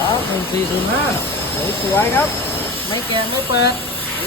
สองหนึ่งสี่ศูนย์ห้าสวยๆครับ ไม่แกงไม่เปิด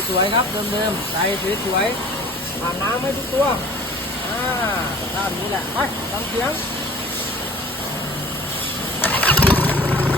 สวยๆครับเดิมๆใส่สวยๆผ่านน้ำไม่ทุกตัว อ่าด้านนี้แหละ ไปฟังเสียง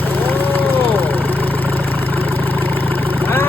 โอ้อ่า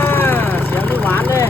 เสียงนี่หวานเลย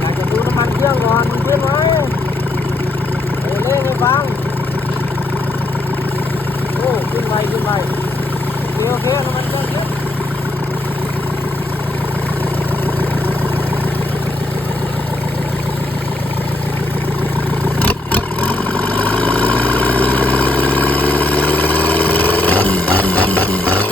อยากจะดูน้ำมันเครื่องก่อนมันเพื่อนไหมเออเล่ไม่ฟัง โอ้ขึ้นไปขึ้นไปโอเคโอเคน้ำมันเครื่องเยอะ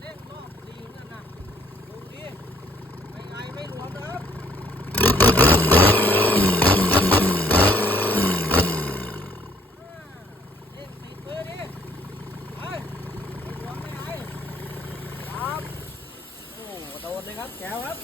เล่นรอบดีเหมือนกันนะดูดิไม่ไงไม่หลวมนะครับ เล่นติดมือดิไปไม่หวงไม่ไหนครับ โอ้โดเลยครับแก้วครับ